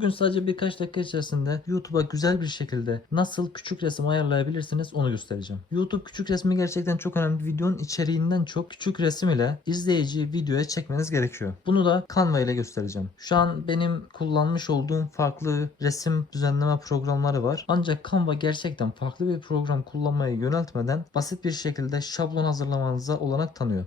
Bugün sadece birkaç dakika içerisinde YouTube'a güzel bir şekilde nasıl küçük resim ayarlayabilirsiniz onu göstereceğim. YouTube küçük resmi gerçekten çok önemli. Videonun içeriğinden çok küçük resim ile izleyiciyi videoya çekmeniz gerekiyor. Bunu da Canva ile göstereceğim. Şu an benim kullanmış olduğum farklı resim düzenleme programları var. Ancak Canva gerçekten farklı bir program kullanmaya yöneltmeden basit bir şekilde şablon hazırlamanıza olanak tanıyor.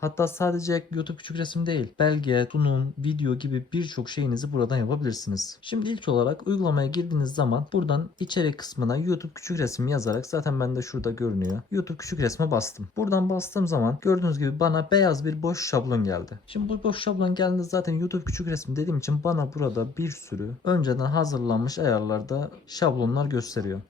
Hatta sadece YouTube küçük resim değil, belge, sunum, video gibi birçok şeyinizi buradan yapabilirsiniz. Şimdi ilk olarak uygulamaya girdiğiniz zaman buradan içerik kısmına YouTube küçük resim yazarak zaten bende şurada görünüyor. YouTube küçük resme bastım. Buradan bastığım zaman gördüğünüz gibi bana beyaz bir boş şablon geldi. Şimdi bu boş şablon geldiğinde zaten YouTube küçük resim dediğim için bana burada bir sürü önceden hazırlanmış ayarlarda şablonlar gösteriyor.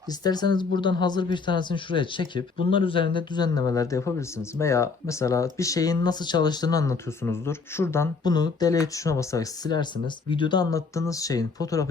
İsterseniz buradan hazır bir tanesini şuraya çekip bunlar üzerinde düzenlemeler de yapabilirsiniz. Veya mesela bir şeyin nasıl çalıştığını anlatıyorsunuzdur. Şuradan bunu delete tuşuna basarak silersiniz. Videoda anlattığınız şeyin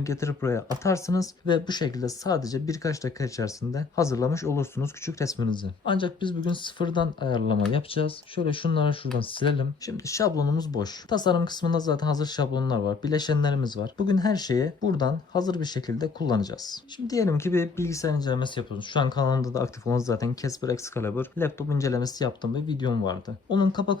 getirip buraya atarsınız ve bu şekilde sadece birkaç dakika içerisinde hazırlamış olursunuz küçük resminizi. Ancak biz bugün sıfırdan ayarlama yapacağız. Şöyle şunları şuradan silelim. Şimdi şablonumuz boş. Tasarım kısmında zaten hazır şablonlar var. Bileşenlerimiz var. Bugün her şeyi buradan hazır bir şekilde kullanacağız. Şimdi diyelim ki bir bilgisayar incelemesi yapıyoruz. Şu an kanalımda da aktif olan zaten Casper Excalibur laptop incelemesi yaptığım bir videom vardı. Onun kapak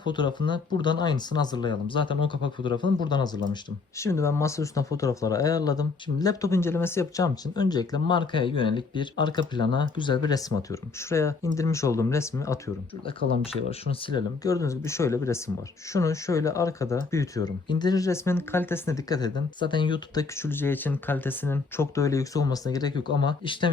fotoğrafını buradan aynısını hazırlayalım. Zaten o kapak fotoğrafını buradan hazırlamıştım. Şimdi ben masa üstüne fotoğrafları ayarladım. Şimdi laptop incelemesi yapacağım için öncelikle markaya yönelik bir arka plana güzel bir resim atıyorum. Şuraya indirmiş olduğum resmi atıyorum. Şurada kalan bir şey var. Şunu silelim. Gördüğünüz gibi şöyle bir resim var. Şunu şöyle arkada büyütüyorum. İndirir resmin kalitesine dikkat edin. Zaten YouTube'da küçüleceği için kalitesinin çok da öyle yüksek olmasına gerek yok ama işlem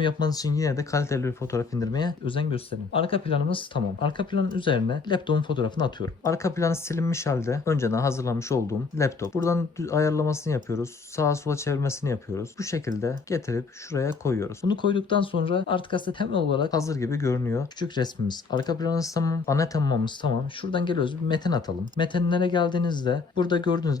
yapmanız için yine de kaliteli bir fotoğraf indirmeye özen gösterin. Arka planımız tamam. Arka planın üzerine laptopun fotoğrafını atıyorum. Arka planı silinmiş halde önceden hazırlamış olduğum laptop. Buradan ayarlamasını yapıyoruz. Sağa sola çevirmesini yapıyoruz. Bu şekilde getirip şuraya koyuyoruz. Bunu koyduktan sonra artık aslında temel olarak hazır gibi görünüyor. Küçük resmimiz. Arka planımız tamam. Ana temamız tamam. Şuradan geliyoruz bir metin atalım. Metinlere geldiğinizde burada gördüğünüz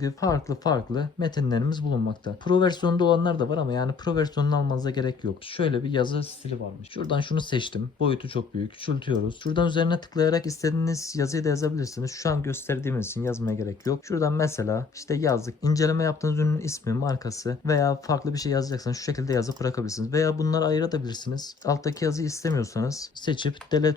gibi farklı farklı metinlerimiz bulunmakta. Pro versiyonda olanlar da var ama yani pro versiyonunu almanıza gerek yok. Şöyle bir yazı stili varmış. Şuradan şunu seçtim. Boyutu çok büyük. Küçültüyoruz. Şuradan üzerine tıklayarak istediğiniz yazıyı da yazabilirsiniz. Şu an gösterdiğimiz için yazmaya gerek yok. Şuradan mesela işte yazdık. İnceleme yaptığınız ürünün ismi, markası veya farklı bir şey yazacaksanız şu şekilde yazıp bırakabilirsiniz. Veya bunları ayırabilirsiniz. Alttaki yazıyı istemiyorsanız seçip delete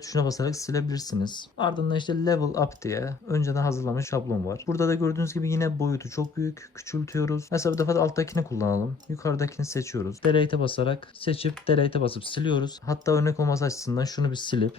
tuşuna basarak silebilirsiniz. Ardından işte level up diye önceden hazırlanmış şablon var. Burada da gördüğünüz gibi yine boyutu çok büyük. Küçültüyoruz. Mesela bu defa da alttakini kullanalım. Yukarıdakini seçiyoruz. Delete'e basarak seçip delete'e basıp siliyoruz. Hatta örnek olması açısından şunu bir silip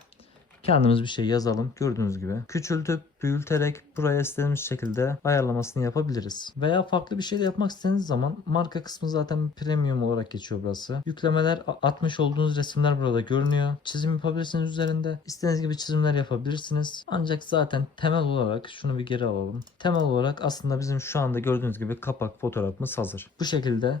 kendimiz bir şey yazalım. Gördüğünüz gibi. Küçültüp büyüterek buraya istediğimiz şekilde ayarlamasını yapabiliriz. Veya farklı bir şey de yapmak istediğiniz zaman marka kısmı zaten premium olarak geçiyor burası. Yüklemeler atmış olduğunuz resimler burada görünüyor. Çizim yapabilirsiniz üzerinde. İstediğiniz gibi çizimler yapabilirsiniz. Ancak zaten temel olarak şunu bir geri alalım. Temel olarak aslında bizim şu anda gördüğünüz gibi kapak fotoğrafımız hazır. Bu şekilde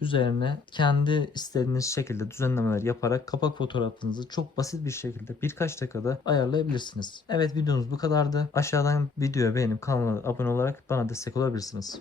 üzerine kendi istediğiniz şekilde düzenlemeler yaparak kapak fotoğrafınızı çok basit bir şekilde birkaç dakikada ayarlayabilirsiniz. Evet videomuz bu kadardı. Aşağıdan videoya beğenip kanala abone olarak bana destek olabilirsiniz.